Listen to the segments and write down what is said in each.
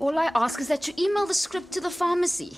All I ask is that you email the script to the pharmacy.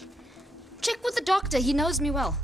Check with the doctor, he knows me well.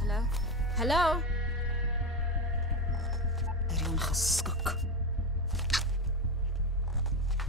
Hello? Hello?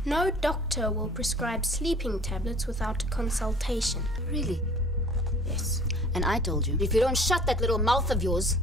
No doctor will prescribe sleeping tablets without a consultation. Really? Yes. And I told you, if you don't shut that little mouth of yours,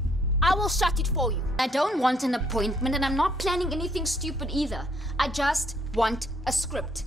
I will shut it for you. I don't want an appointment, and I'm not planning anything stupid either. I just want a script.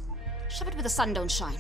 Shove it where the sun don't shine.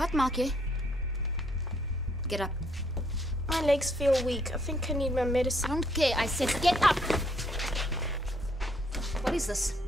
Wat Marky? Get up. My legs feel weak. I think I need my I medicine. don't care. I said get up. What is this?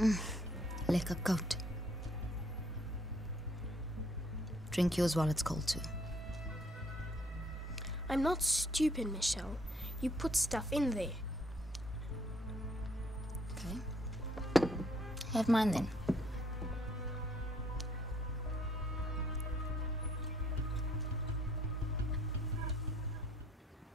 Mm, a goat. Drink yours while it's cold too. I'm not stupid, Michelle. You put stuff in there. Okay. Have mine then.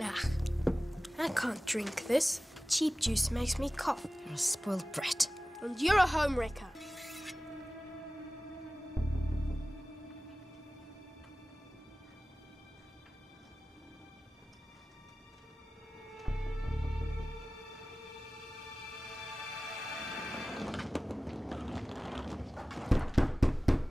Ah, I can't drink this. Cheap juice makes me cough. You're a spoiled brat. And you're a home wrecker.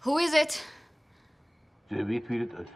Who is it? Jy weet wie dit is.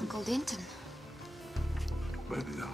Uncle Denton. Wat is nou?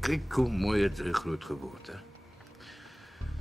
Kyk hoe mooi het jy groot geword, hè.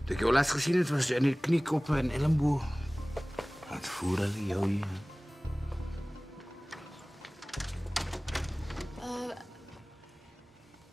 Toe ek jou laas gesien het, was jy in die kniekoppe en elmboog. Wat voer hulle jou hier?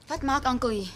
Wat maak Uncle hier?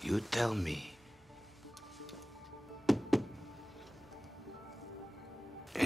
You tell me.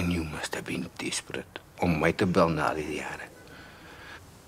And you must have been desperate om my te bel na die jare.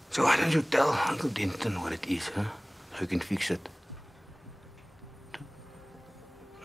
So why don't you tell Uncle Denton what it is, huh? So you can fix it.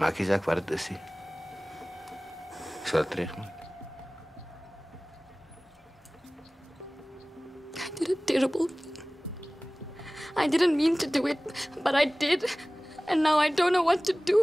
Maak nie saak wat dit is. Ek sal dit regmaak. I did a terrible thing. I didn't mean to do it, but I did. And now I don't know what to do.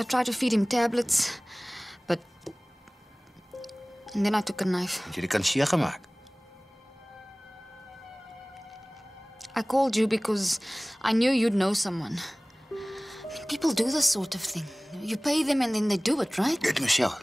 I tried to feed him tablets, but. And then I took a knife. Het jy dit kan seer gemaak? I called you because I knew you'd know someone. I mean, people do this sort of thing. You pay them and then they do it, right? Good, Michelle.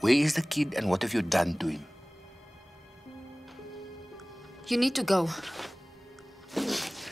Where is the kid and what have you done to him? You need to go.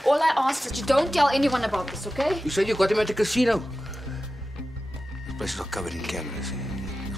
All I ask is that you don't tell anyone about this, okay? You said you got him at the casino. The place is all covered in cameras.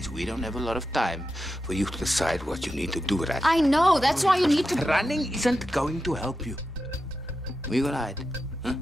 So we don't have a lot of time for you to decide what you need to do, right? I know. That's why you need to. Running isn't going to help you. Where you gonna hide? Huh?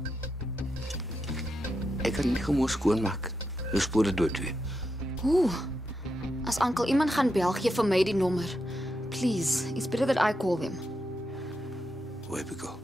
Ek kan nie gewoon skoonmaak. Jou spore dood weer. Ooh. As Uncle iemand gaan bel, gee vir my die nommer. Please, it's better that I call him. Where heb go? al?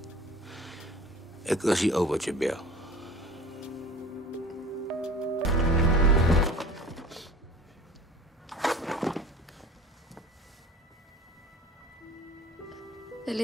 Ek was die ou wat jy bel.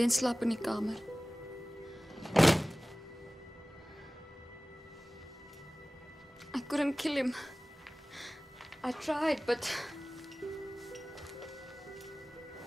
Helene slaap in die kamer. I couldn't kill him. I tried, but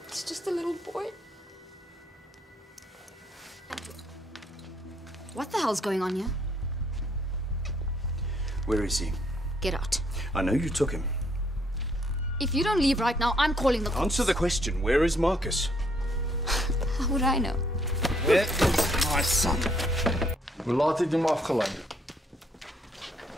it's just a little boy. What the hell's going on here? Where is he? Get out. I know you took him. If you don't leave right now, I'm calling the cops. Answer the question. Where is Marcus? How would I know? Where is my son? Hoe laat het jy hom afgelei?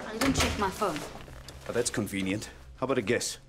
I didn't check my phone. Oh, that's convenient. How about a guess?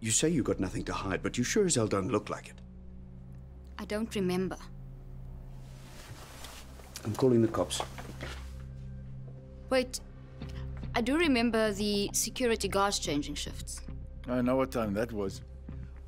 You say you got nothing to hide, but you sure as hell don't look like it. I don't remember. I'm calling the cops. Wait, I do remember the security guards changing shifts. I know what time that was.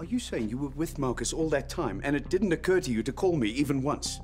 Are you saying you were with Marcus all that time and it didn't occur to you to call me even once?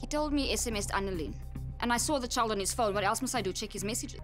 He told me SMS'd Annalene. And I saw the child on his phone. What else must I do? Check his messages.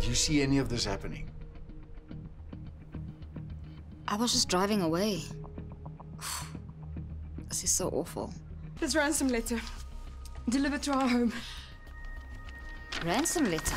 Did you see any of this happening? I was just driving away. This is so awful. This ransom letter. Delivered to our home. Ransom letter.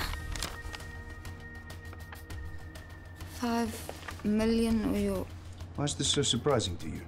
Five million oyo. Why is this so surprising to you?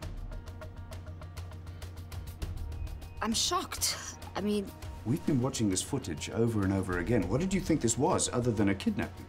I'm shocked. I mean, We've been watching this footage over and over again. What did you think this was other than a kidnapping?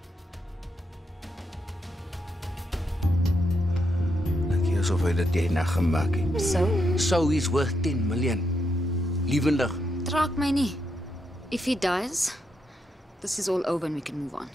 Asof hy dit eendag gemaak het? so So he's worth 10 million. Liewendig. traak my nie. If he dies, this is all over and we can move on.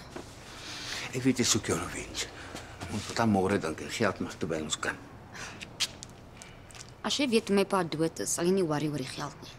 Ek weet jy soek jou revenge. Ons moet dan môre dink en geld mag toe by ons kan. As jy weet my pa dood is, sal jy nie worry oor die geld nie.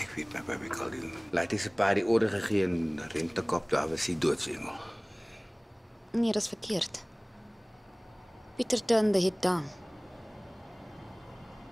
Ek weet my baby Colleen. Laat hy se pa die orde gegee en rentekop daar was hy doodsengel. Nee, dis verkeerd. Peter turned the hit down.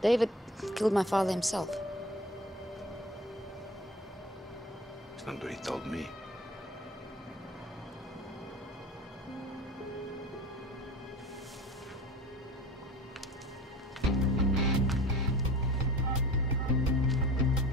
David killed my father himself. It's not what he told me.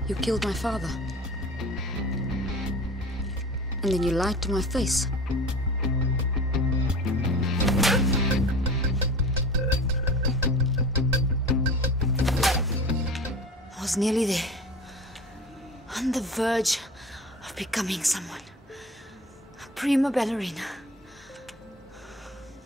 You killed my father. And then you lied to my face. Was nearly there. On the verge of becoming someone. A prima ballerina.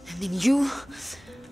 And then you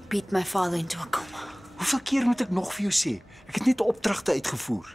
beat my father into a coma. Hoeveel keer moet ek nog vir jou sê? Ek het net opdragte uitgevoer.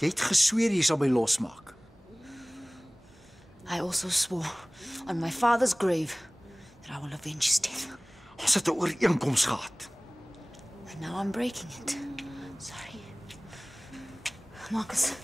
Jy het gesweer jy sal my losmaak. I also swore on my father's grave that I will avenge his death. Ons het 'n ooreenkoms gehad. And now I'm breaking it. Sorry. Marcus,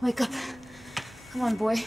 wake up. Come on, boy.